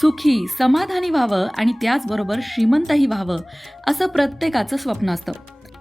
सुखी समाधानी व्हावं आणि त्याचबरोबर श्रीमंतही व्हावं असं प्रत्येकाचं स्वप्न असतं.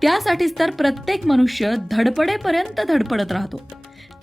त्यासाठीच तर प्रत्येक मनुष्य धडपडेपर्यंत धडपडत राहतो.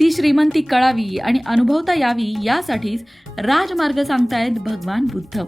ती श्रीमंती कळावी आणि अनुभवता यावी यासाठीच राजमार्ग सांगतायत भगवान बुद्ध.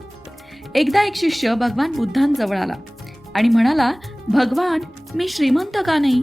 एकदा एक शिष्य भगवान बुद्धांजवळ आला आणि म्हणाला भगवान मी श्रीमंत का नाही?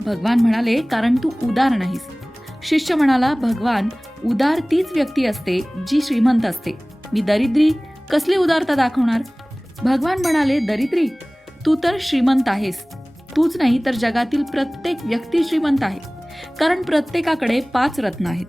भगवान म्हणाले कारण तू उदार नाहीस. शिष्य म्हणाला भगवान उदार तीच व्यक्ती असते जी श्रीमंत असते. मी दरिद्री कसली उदारता दाखवणार? भगवान म्हणाले दरिद्री तू तर श्रीमंत आहेस. तूच नाही तर जगातील प्रत्येक व्यक्ती श्रीमंत आहे. कारण प्रत्येकाकडे पाच रत्न आहेत.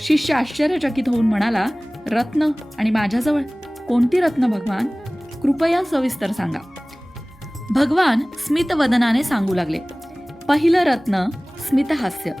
शिष्य आश्चर्यचकित होऊन म्हणाला रत्न आणि माझ्याजवळ कोणती रत्न भगवान? कृपया सविस्तर सांगा. भगवान स्मितवदनाने सांगू लागले पहिलं रत्न स्मितहास्य.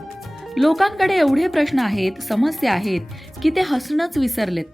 लोकांकडे एवढे प्रश्न आहेत समस्या आहेत की ते हसणंच विसरलेत.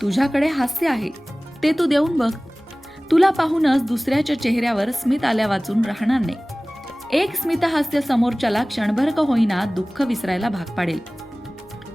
तुझ्याकडे हास्य आहे. ते तू देऊन बघ. तुला पाहूनच दुसऱ्याच्या चेहऱ्यावर स्मित आल्या वाचून राहणार नाही. एक स्मितहास्य समोरच्याला क्षणभर का होईना दुःख विसरायला भाग पाडेल.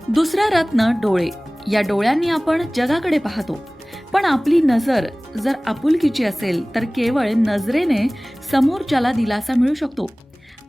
दुसरा रत्न डोळे. या डोळ्यांनी आपण जगाकडे पाहतो. पण आपली नजर जर आपुलकीची असेल तर केवळ नजरेने समोरच्याला दिलासा मिळू शकतो.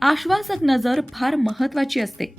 आश्वासक नजर फार महत्वाची असते.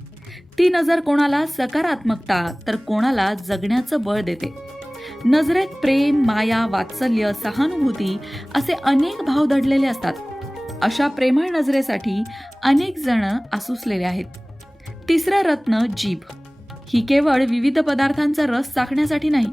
ती नजर कोणाला सकारात्मकता तर कोणाला जगण्याचं बळ देते. नजरेत प्रेम माया वात्सल्य सहानुभूती असे अनेक भाव दडलेले असतात. अशा प्रेमळ नजरेसाठी अनेक जण आसुसलेले आहेत. तिसरं रत्न जीभ. ही केवळ विविध पदार्थांचा रस चाखण्यासाठी नाही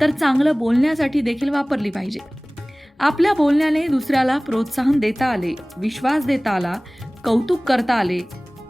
तर चांगलं बोलण्यासाठी देखील वापरली पाहिजे. आपल्या बोलण्याने दुसऱ्याला प्रोत्साहन देता आले विश्वास देता आला कौतुक करता आले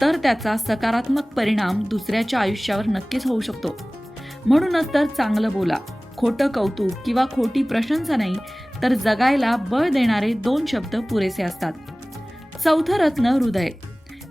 तर त्याचा सकारात्मक परिणाम दुसऱ्याच्या आयुष्यावर नक्कीच होऊ शकतो. म्हणूनच तर चांगलं बोला. खोटं कौतुक किंवा खोटी प्रशंसा नाही तर जगायला बळ देणारे दोन शब्द पुरेसे असतात. चौथं रत्न हृदय.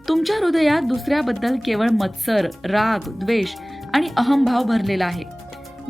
तुमच्या हृदयात दुसऱ्याबद्दल केवळ मत्सर राग द्वेष आणि अहंभाव भरलेला आहे.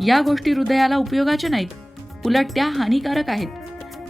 या गोष्टी हृदयाला उपयोगाच्या नाहीत. उलट त्या हानिकारक आहेत.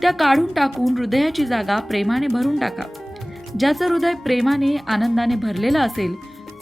त्या काढून टाकून हृदयाची जागा प्रेमाने भरून टाका. ज्याचं हृदय प्रेमाने आनंदाने भरलेलं असेल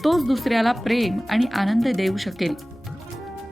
तोच दुसऱ्याला प्रेम आणि आनंद देऊ शकेल.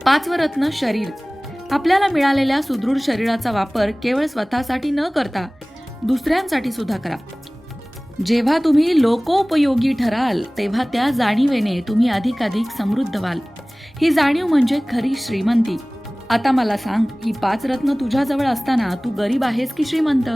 पाचवं रत्न शरीर. आपल्याला मिळालेल्या सुदृढ शरीराचा वापर केवळ स्वतःसाठी न करता दुसऱ्यांसाठी सुद्धा करा. जेव्हा तुम्ही लोकोपयोगी ठराल तेव्हा त्या जाणीवेने तुम्ही अधिकाधिक समृद्ध व्हाल. ही जाणीव म्हणजे खरी श्रीमंती. आता मला सांग ही पाच रत्न तुझ्याजवळ असताना तू गरीब आहेस की श्रीमंत?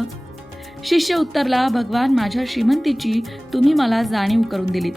शिष्य उत्तरला भगवान माझ्या श्रीमंतीची तुम्ही मला जाणीव करून दिलीत.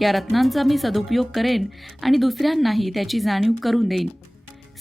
या रत्नांचा मी सदुपयोग करेन आणि दुसऱ्यांनाही त्याची जाणीव करून देईन.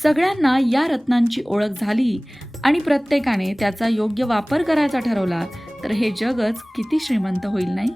सगळ्यांना या रत्नांची ओळख झाली आणि प्रत्येकाने त्याचा योग्य वापर करायचा ठरवला तर हे जगच किती श्रीमंत होईल नाही?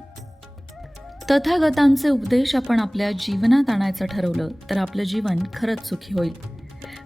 तथागतांचे उपदेश आपण आपल्या जीवनात आणायचं ठरवलं तर आपलं जीवन खरंच सुखी होईल.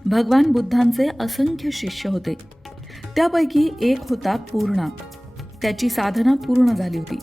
भगवान बुद्धांचे असंख्य शिष्य होते. त्यापैकी एक होता पूर्णा. त्याची साधना पूर्ण झाली होती.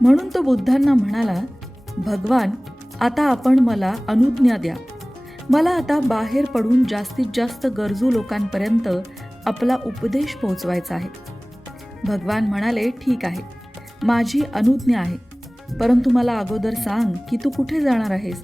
म्हणून तो बुद्धांना म्हणाला भगवान आता आपण मला अनुज्ञा द्या. मला आता बाहेर पडून जास्तीत जास्त गरजू लोकांपर्यंत आपला उपदेश पोहोचवायचा आहे. भगवान म्हणाले ठीक आहे. माझी अनुज्ञा आहे. परंतु मला अगोदर सांग की तू कुठे जाणार आहेस?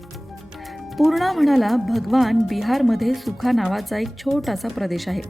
पूर्णा म्हणाला भगवान बिहारमध्ये सुखा नावाचा एक छोटासा प्रदेश आहे.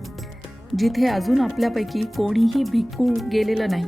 जिथे अजून आपल्यापैकी कोणीही भिक्खू गेलेलं नाही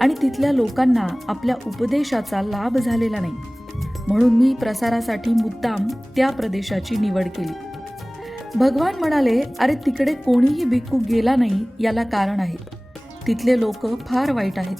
आणि तिथल्या लोकांना आपल्या उपदेशाचा लाभ झालेला नाही. म्हणून मी प्रसारासाठी मुद्दाम त्या प्रदेशाची निवड केली. भगवान म्हणाले अरे तिकडे कोणीही भिक्खू गेला नाही याला कारण आहे. तिथले लोक फार वाईट आहेत.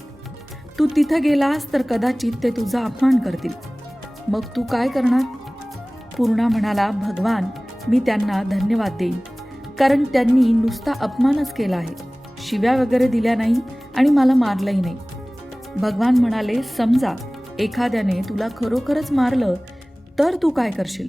तू तिथं गेलास तर कदाचित ते तुझा अपमान करतील. मग तू काय करणार? पूर्णा म्हणाला भगवान मी त्यांना धन्यवाद देईन. कारण त्यांनी नुसता अपमानच केला आहे. शिव्या वगैरे दिल्या नाही आणि मला मारलंही नाही. भगवान म्हणाले समजा एखाद्याने तुला खरोखरच मारलं तर तू काय करशील?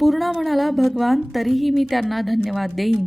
पूर्णा म्हणाला भगवान तरीही मी त्यांना धन्यवाद देईन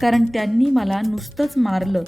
कारण त्यांनी मला नुसतंच मारलं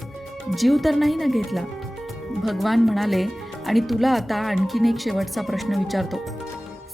जीव तर नाही ना घेतला. भगवान म्हणाले आणि तुला आता आणखीन एक शेवटचा प्रश्न विचारतो.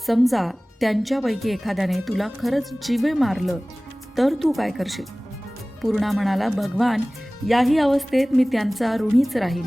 समजा त्यांच्यापैकी एखाद्याने तुला खरंच जीवे मारलं तर तू काय करशील? पूर्णा म्हणाला भगवान याही अवस्थेत मी त्यांचा ऋणीच राहीन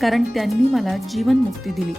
कारण त्यांनी मला जीवनमुक्ती दिली.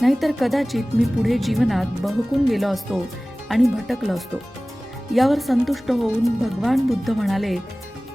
नाहीतर कदाचित मी पुढे जीवनात बहकून गेलो असतो आणि भटकलो असतो. यावर संतुष्ट होऊन भगवान बुद्ध म्हणाले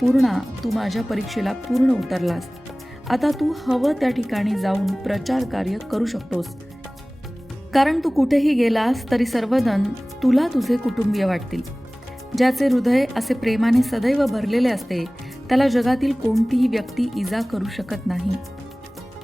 पूर्णा तू माझ्या परीक्षेला पूर्ण उतरलास. आता तू हवं त्या ठिकाणी जाऊन प्रचार कार्य करू शकतोस. कारण तू कुठेही गेलास तरी सर्वजण तुला तुझे कुटुंबीय वाटतील. ज्याचे हृदय असे प्रेमाने सदैव भरलेले असते त्याला जगातील कोणतीही व्यक्ती इजा करू शकत नाही.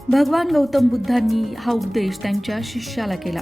भगवान गौतम बुद्धांनी हा उपदेश त्यांच्या शिष्याला केला.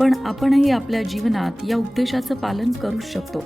पण आपणही आपल्या जीवनात या उपदेशाचं पालन करू शकतो.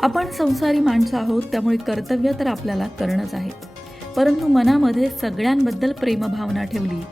आपण संसारी माणसं आहोत त्यामुळे कर्तव्य तर आपल्याला करणंच आहे. परंतु मनामध्ये सगळ्यांबद्दल प्रेमभावना ठेवली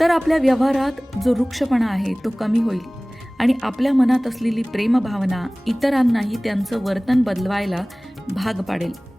तर आपल्या व्यवहारात जो वृक्षपणा आहे तो कमी होईल. आणि आपल्या मनात असलेली प्रेमभावना इतरांनाही त्यांचं वर्तन बदलवायला भाग पाडेल.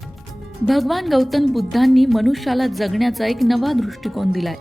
भगवान गौतम बुद्धांनी मनुष्याला जगण्याचा एक नवा दृष्टिकोन दिलाय.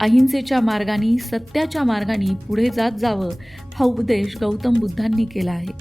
अहिंसेच्या मार्गाने सत्याच्या मार्गाने पुढे जात जावं हा उपदेश गौतम बुद्धांनी केला आहे.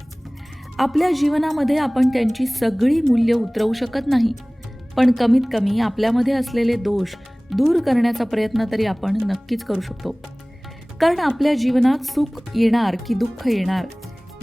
आपल्या जीवनामध्ये आपण त्यांची सगळी मूल्य उतरवू शकत नाही पण कमीत कमी आपल्यामध्ये असलेले दोष दूर करण्याचा प्रयत्न तरी आपण नक्कीच करू शकतो. कारण आपल्या जीवनात सुख येणार की दुःख येणार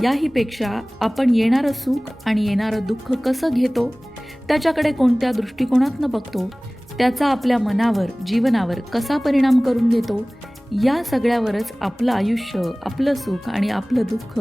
याहीपेक्षा आपण येणारं सुख आणि येणारं दुःख कसं घेतो? त्याच्याकडे कोणत्या दृष्टिकोनातनं बघतो? त्याचा आपल्या मनावर जीवनावर कसा परिणाम करून घेतो? या सगळ्यावरच आपलं आयुष्य आपलं सुख आणि आपलं दुःख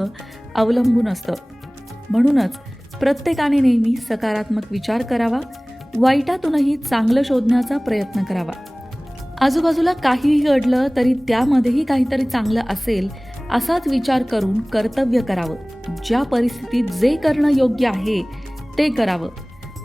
अवलंबून असतं. म्हणूनच प्रत्येकाने नेहमी सकारात्मक विचार करावा वाईटातूनही चांगलं शोधण्याचा प्रयत्न करावा. आजूबाजूला काहीही घडलं तरी त्यामध्येही काहीतरी चांगलं असेल असाच विचार करून कर्तव्य करावं. ज्या परिस्थितीत जे करणं योग्य आहे ते करावं.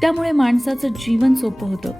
त्यामुळे माणसाचं जीवन सोपं होतं.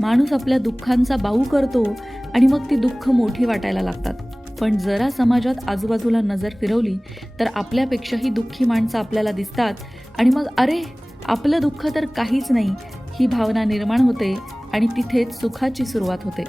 माणूस आपल्या दुःखांचा बाऊ करतो आणि मग ती दुःख मोठी वाटायला लागतात. पण जरा समाजात आजूबाजूला नजर फिरवली तर आपल्यापेक्षाही दुःखी माणसं आपल्याला दिसतात आणि मग अरे आपलं दुःख तर काहीच नाही. ही भावना निर्माण होते आणि तिथेच सुखाची सुरुवात होते.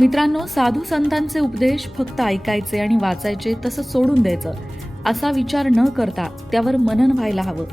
मित्रांनो साधू संतांचे उपदेश फक्त ऐकायचे आणि वाचायचे तसं सोडून द्यायचं. असा विचार न करता त्यावर मनन व्हायला हवं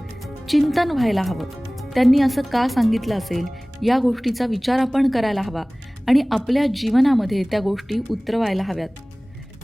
चिंतन व्हायला हवं. त्यांनी असं का सांगितलं असेल? या गोष्टीचा विचार आपण करायला हवा आणि आपल्या जीवनामध्ये त्या गोष्टी उतरवायला हव्यात.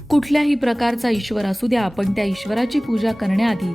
कुठल्याही प्रकारचा ईश्वर असू द्या आपण त्या ईश्वराची पूजा करण्याआधी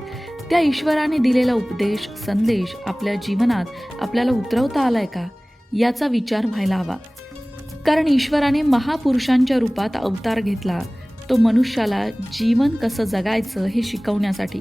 त्या ईश्वराने दिलेला उपदेश संदेश आपल्या जीवनात आपल्याला उतरवता आलाय का? याचा विचार व्हायला हवा. कारण ईश्वराने महापुरुषांच्या रूपात अवतार घेतला तो मनुष्याला जीवन कसं जगायचं हे शिकवण्यासाठी.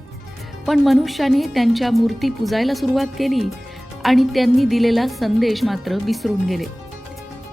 पण मनुष्याने त्यांच्या मूर्ती पुजायला सुरुवात केली आणि त्यांनी दिलेला संदेश मात्र विसरून गेले.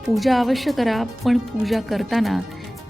पूजा अवश्य करा पण पूजा करताना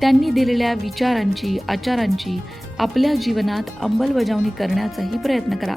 त्यांनी दिलेल्या विचारांची आचारांची आपल्या जीवनात अंमलबजावणी करण्याचाही प्रयत्न करा.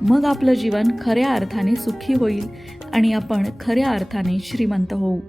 मग आपलं जीवन खऱ्या अर्थाने सुखी होईल आणि आपण खऱ्या अर्थाने श्रीमंत होऊ.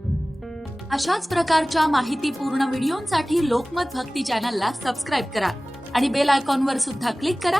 अशाच प्रकारच्या माहितीपूर्ण व्हिडिओंसाठी लोकमत भक्ती चॅनलला सबस्क्राईब करा आणि बेल आयकॉनवर सुद्धा क्लिक करा